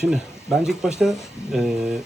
Şimdi bence ilk başta e,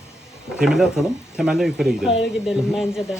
temeli atalım. Temelden yukarıya gidelim. Yukarı gidelim bence de.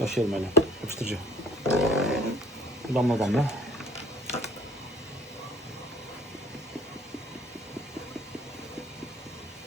Başlayalım öyle. Yapıştırıcı. Damla damla.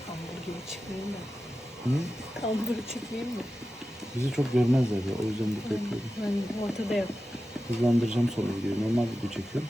Kambur gibi çıkmayayım da. Hı? Kambur çıkmayayım mı? Bizi çok görmezler ya. O yüzden bu yapıyorum. Ben ortada yok. Hızlandıracağım sonra videoyu. Normal video çekiyorum.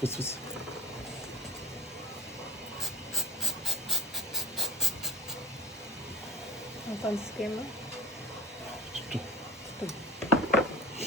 Fıs fıs. Hasan sıkayım mı? Tuttu.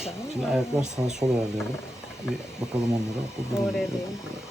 Tamam. Şimdi ayaklar sağa sola ayarlayalım. Bir bakalım onlara. Burada Oraya değil.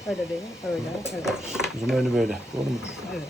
Öyle değil. Öyle. Evet. O zaman önü böyle. Doğru mu? Evet.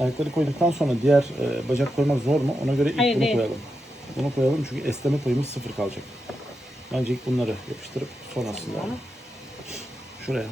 Ayakları koyduktan sonra diğer e, bacak koymak zor mu? Ona göre ilk Hayır, bunu değil. koyalım. Bunu koyalım çünkü esneme payımız sıfır kalacak. Bence ilk bunları yapıştırıp sonrasında şuraya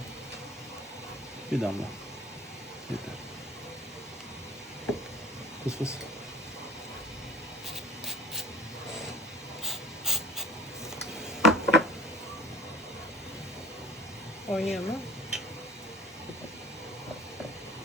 bir damla. Yeter. Fıs fıs. Oynuyor mu?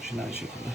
Şimdi aynı şekilde.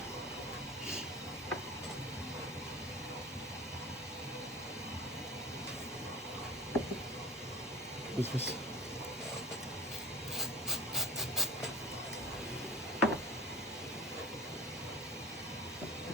Fıs fıs.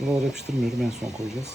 Buraları yapıştırmıyorum. En son koyacağız.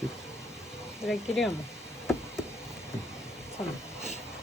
Shit. Direkt giriyor mu? Tamam.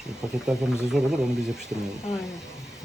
Şimdi paketlerken bize zor olur. Onu biz yapıştırmayalım. Aynen.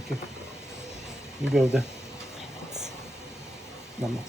Okey. Bir gövde. Anlat.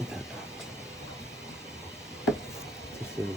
Bir dakika. Tıklayalım.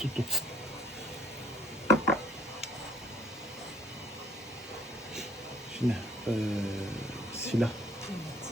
Tuttu. Şimdi eee, silah. Evet.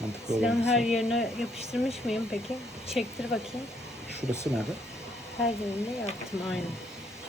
Mantıklı Silahın her yerine yapıştırmış mıyım peki? Çektir bakayım. Şurası nerede? Her yerinde yaptım aynı.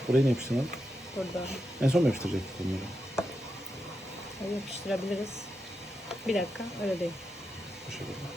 Burayı ne yapıştıralım? Burada. En son mu yapıştıracaktık bunları? Yapıştırabiliriz. Bir dakika öyle değil. Bu şekilde.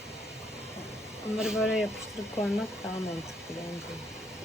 Bunları böyle yapıştırıp koymak daha mantıklı bence.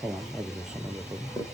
Tamam hadi o zaman yapalım.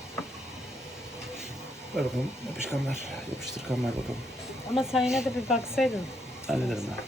Ver bakalım yapışkanlar. Yapıştırkanlar bakalım. Ama sen yine de bir baksaydın. Hallederim ben.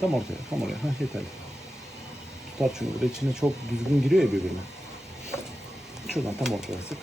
Tam ortaya, tam oraya. Heh, yeterli. Tutar çünkü burada içine çok düzgün giriyor ya birbirine. Şuradan tam ortaya sık.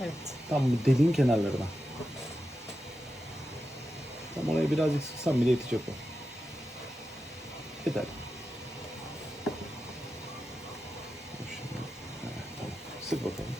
Evet. Tam bu deliğin kenarlarına. Tam oraya birazcık sıksam bile yetecek o. Yeter. Sık bakalım.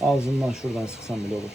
Ağzından şuradan sıksam bile olur.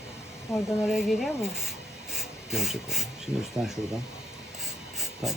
Oradan oraya geliyor mu? Görecek onu. Şimdi üstten şuradan. Tamam.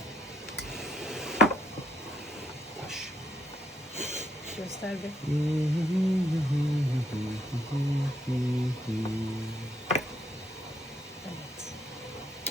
Taş. Göster bir.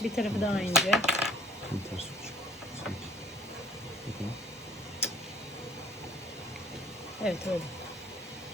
Bir tarafı daha ince. Tam ters. Sanki. Bakalım. Evet öyle.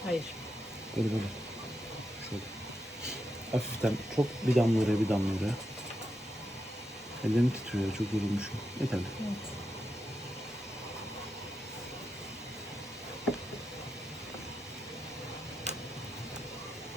Hayır. Böyle böyle. Şöyle. Hafiften çok bir damla oraya bir damla oraya. Ellerim titriyor ya çok yorulmuşum. Yeterli. Evet.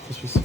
Fıs fıs.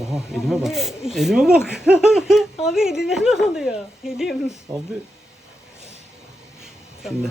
Oha elime bak. Elime bak. Abi eline ne oluyor? Elim. Abi. Şimdi.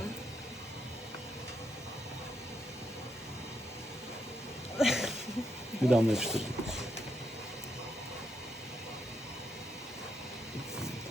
bir damla yapıştırdık.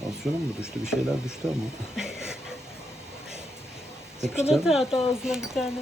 Tansiyonum mu düştü? Bir şeyler düştü ama. Çikolata at ağzına bir tane.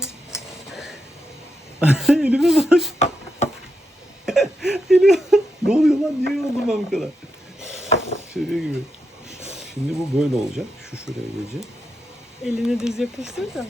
Elime bak. Elime bak. Ne oluyor lan? Niye oldum ben bu kadar? Şöyle gibi. Şimdi bu böyle olacak. Şu şuraya gelecek. Elini düz yapıştır da.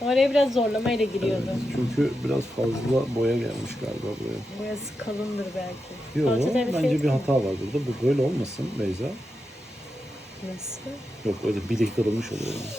Oraya biraz zorlamayla giriyordu. Çünkü biraz fazla boya gelmiş galiba buraya. Burası kalındır belki. Yok Falçata bir bence şey bir yok. hata var burada. Bu böyle olmasın Beyza. Nasıl? Yok öyle bilik kırılmış oluyor. yani.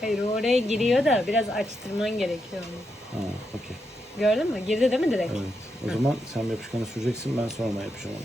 Hayır oraya giriyor da biraz açtırman gerekiyor onu. Ha, okey. Gördün mü? Girdi değil mi direkt? Evet. O zaman sen yapışkanı süreceksin ben sonra yapacağım onu.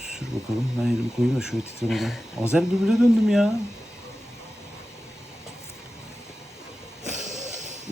Sür bakalım. Ben elimi koyayım da şöyle titremeden. Azer bülbüle döndüm ya.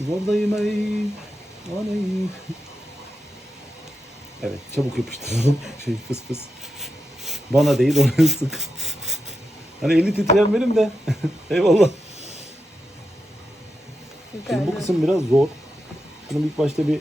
Vallahi ay. Anay. Evet çabuk yapıştıralım. Şey fıs fıs. Bana değil oraya sık. Hani eli titreyen benim de. Eyvallah. Şimdi bu kısım biraz zor. Bunu ilk başta bir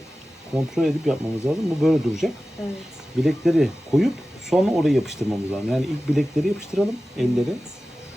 kontrol edip yapmamız lazım. Bu böyle duracak. Evet. Bilekleri koyup sonra oraya yapıştırmamız lazım. Yani ilk bilekleri yapıştıralım, elleri.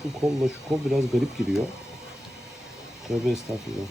Şu kolla şu kol biraz garip giriyor. Tövbe estağfurullah.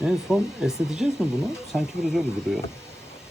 En son esneteceğiz mi bunu? Sanki biraz öyle duruyor.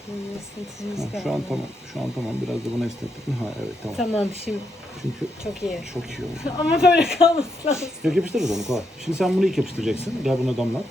Esneticimiz Ha, şu an tamam. Şu an tamam. Biraz da bunu esnettik mi? Ha evet tamam. Tamam şimdi Çünkü çok iyi. çok iyi oldu. Ama böyle kalması lazım. Yok yapıştırırız onu kolay. Şimdi sen bunu ilk yapıştıracaksın. Gel buna damlat.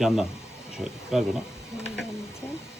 Yandan. Şöyle ver bana.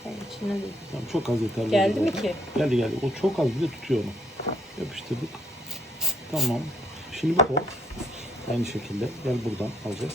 Hayır, içine değil. Tamam çok az yeterli. Geldi mi ki? Geldi geldi. O çok az bile tutuyor onu. Yapıştırdık. Tamam. Şimdi bu kol. Aynı şekilde. Gel buradan alacağız.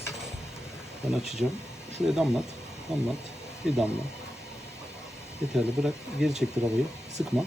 Ben açacağım. Şuraya damlat. Damlat. Bir damla. Yeterli. Bırak. Geri çektir havayı. Sıkma.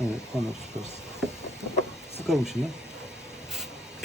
Evet. Tamam süpersin. Sıkalım şimdi.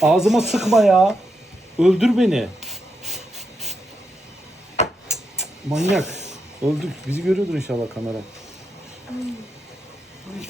Ağzıma sıkma ya. Öldür beni. Manyak. Öldük. Bizi görüyordur inşallah kamera.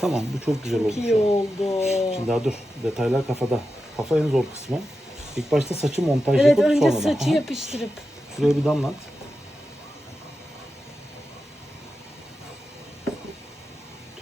Tamam bu çok güzel oldu. İyi şu an. oldu. Şimdi daha dur. Detaylar kafada. Kafa en zor kısmı. İlk başta saçı montaj Evet yapıp önce sonra da. saçı Aha. yapıştırıp. Şuraya bir damlat.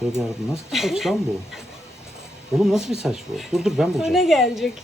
Tövbe yarabbim nasıl bir saç lan bu? Oğlum nasıl bir saç bu? Dur dur ben bulacağım. Öne gelecek.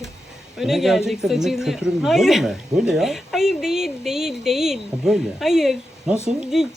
Öne, gelecek, tabii, ne saçını. kötürüm gibi. Hayır. Böyle mi? Böyle ya. Hayır değil değil değil. Ha böyle. Hayır Nasıl? dik.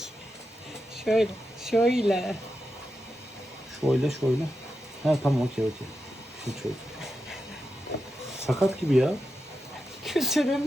Şöyle şöyle. Şöyle şöyle. Ha tamam okey okey. Şimdi şöyle. Sakat gibi ya. Kötürüm.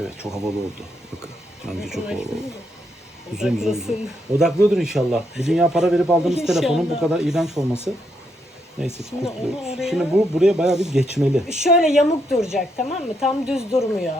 Evet çok havalı oldu. Bakın. Bence çok havalı oldu. Uzun uzun. Odaklıdır inşallah. Bir dünya para verip aldığımız İnşallah. telefonun bu kadar iğrenç olması. Neyse ki Şimdi onu kurtuluyoruz. oraya- Şimdi bu buraya bayağı bir geçmeli. Şöyle yamuk duracak tamam mı? Tam düz durmuyor.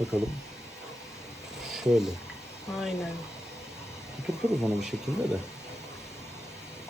Bakalım. Şöyle. Aynen. Tuturturuz onu bir şekilde de.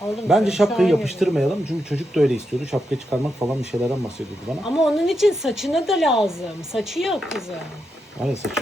Aldım Bence şapkayı an yapıştırmayalım. Çünkü çocuk da öyle istiyordu. Şapkayı çıkarmak falan bir şeylerden bahsediyordu bana. Ama onun için saçına da lazım. Saçı yok kızım. Ya saçı.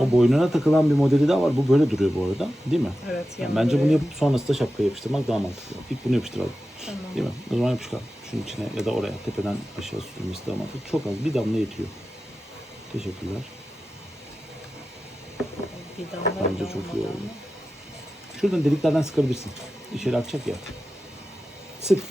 O boynuna takılan bir modeli daha var. Bu böyle duruyor bu arada. Değil mi? Evet. Yani bence bunu yapıp sonrasında şapkayı yapıştırmak daha mantıklı. İlk bunu yapıştıralım. Tamam. Değil mi? O zaman yapışkan. Şunun içine ya da oraya tepeden aşağı sürülmesi daha mantıklı. Çok az. Bir damla yetiyor. Teşekkürler. Bir damla Bence çok iyi oldu. Şuradan deliklerden sıkabilirsin. İçeri akacak ya. Sık.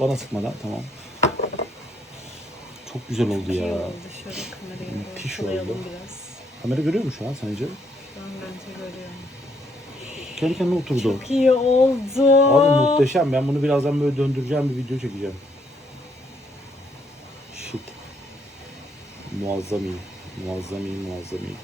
Bana sıkmadan tamam. Çok güzel oldu ya. oldu. Şöyle kamerayı Müthiş oldu. biraz. Kamera görüyor mu şu an sence? Şu an bence görüyorum. Kendi kendine oturdu. Çok iyi oldu. Abi muhteşem. Ben bunu birazdan böyle döndüreceğim bir video çekeceğim. Shit. Muazzam iyi. Muazzam iyi, muazzam iyi.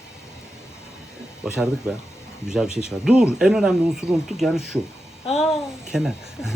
Başardık be. Güzel bir şey çıkar. Dur! En önemli unsuru unuttuk yani şu. Aa, Kenar.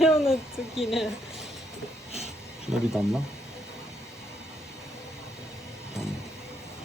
ne unuttuk yine. Şuna bir damla. Tamam.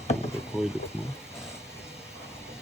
Bunu da koyduk mu?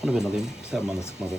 Bunu ben alayım. Sen bana sıkmadan.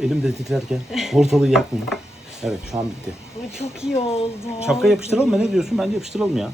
Elim de titrerken ortalığı yakmayın. Evet şu an bitti. Bu çok iyi oldu. Şapka yapıştıralım mı? Ne diyorsun? Bence yapıştıralım ya.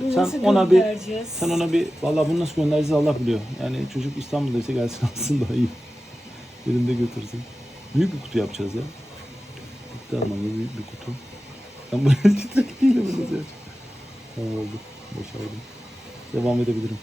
Bunu Sen nasıl ona bir göndereceğiz? sen ona bir vallahi bunu nasıl göndereceğiz Allah biliyor. Yani çocuk İstanbul'daysa gelsin alsın daha iyi. Birinde götürsün. Büyük bir kutu yapacağız ya. Bitti anlamda büyük bir kutu. Ben böyle titrek değilim oldu. Başardım. Devam edebilirim.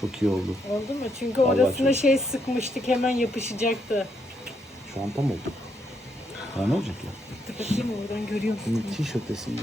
Çok iyi oldu. Oldu mu? Çünkü Vallahi orasına çok- şey sıkmıştık hemen yapışacaktı. Şu an tam oldu. Daha ne olacak ya? Bakayım oradan görüyor musun? Müthiş ötesi iyi.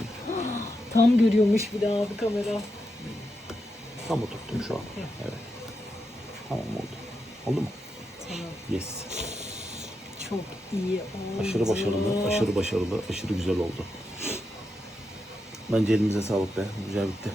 Tam görüyormuş bir daha abi kamera. Tam oturttum şu an. Evet. Tamam oldu. Oldu mu? Tamam. Yes. Çok iyi oldu. Aşırı başarılı, aşırı başarılı, aşırı güzel oldu. Bence elimize sağlık be. Güzel bitti.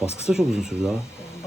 Baskısı da çok uzun sürdü ha.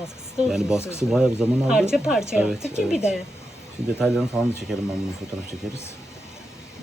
Baskısı da uzun Yani baskısı sürdü. bayağı bir zaman aldı. Parça parça Evet, yaptık ki evet. bir de. Şimdi detaylarını falan da çekerim ben bunu fotoğraf çekeriz.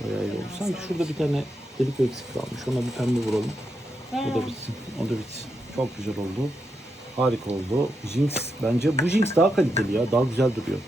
Bayağı iyi oldu. Sanki şurada bir tane delik eksik kalmış. Ona bir pembe vuralım. O da bitsin. O da bitsin. Çok güzel oldu. Harika oldu. Jinx bence bu Jinx daha kaliteli ya. Daha güzel duruyor.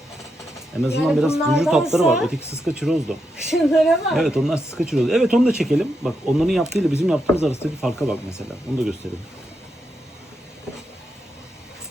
En azından Yani biraz bunlardansa- vücut hatları var. Öteki sıska çirozdu. Şunlara bak. Evet onlar sıska çirozdu. Evet onu da çekelim. Bak onların yaptığıyla bizim yaptığımız arasındaki farka bak mesela. Onu da gösterelim.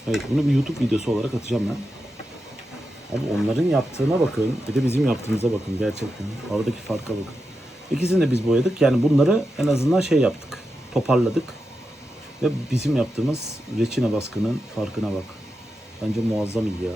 Evet bunu bir YouTube videosu olarak atacağım ben. Ama onların yaptığına bakın. Bir de bizim yaptığımıza bakın gerçekten. Aradaki farka bakın. İkisini de biz boyadık. Yani bunları en azından şey yaptık. Toparladık. Ve bizim yaptığımız reçine baskının farkına bak. Bence muazzam iyi ya.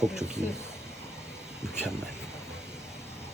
Çok çok iyi. Mükemmel.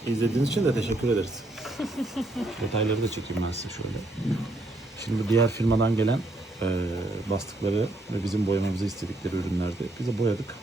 İzlediğiniz için de teşekkür ederiz. Detayları da çekeyim ben size şöyle. Şimdi diğer firmadan gelen e, bastıkları ve bizim boyamamızı istedikleri ürünlerdi. Biz de boyadık.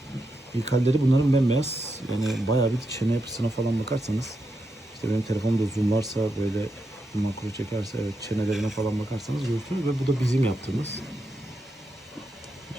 İlk halleri bunların bembeyaz. Yani bayağı bir çene yapısına falan bakarsanız işte benim telefonumda zoom varsa böyle makro çekerse evet çenelerine falan bakarsanız görürsünüz ve bu da bizim yaptığımız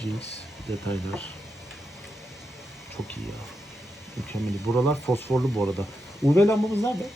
jeans detaylar. Çok iyi ya. Mükemmel. Buralar fosforlu bu arada. UV lambamız nerede?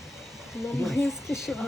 Bulamayız ki şu an.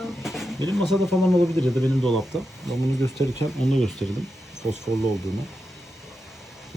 Benim masada falan olabilir ya da benim dolapta. Ben bunu gösterirken onu gösterdim. Fosforlu olduğunu.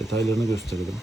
Detaylarını gösterelim.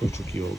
Çok çok iyi oldu.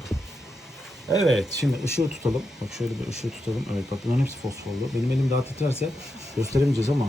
Evet şimdi ışığı tutalım. Bak şöyle bir ışığı tutalım. Evet bak bunların hepsi fosforlu. Benim elim daha titrerse gösteremeyeceğiz ama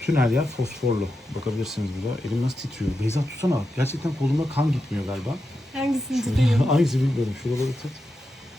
bütün her yer fosforlu. Bakabilirsiniz burada. Elim nasıl titriyor. Beyza tutsana. Gerçekten kolumda kan gitmiyor galiba. Hangisini tutayım? Hangisi bilmiyorum. Şuraları tut.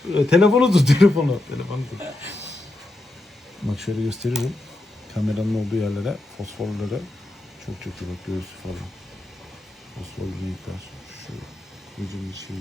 Ee, telefonu tut, telefonu. Telefonu tut. Bak şöyle gösteririm. Kameranın olduğu yerlere fosforları çok çok iyi bak göğüsü falan. Fosfor renkler. Şu ucun bir şey.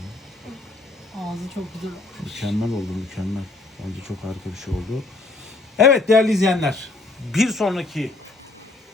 Ağzı çok güzel. Mükemmel oldu mükemmel. Bence çok harika bir şey oldu. Evet değerli izleyenler. Bir sonraki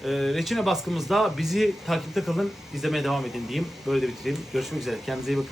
e, reçine baskımızda bizi takipte kalın. izlemeye devam edin diyeyim. Böyle de bitireyim. Görüşmek üzere. Kendinize iyi bakın.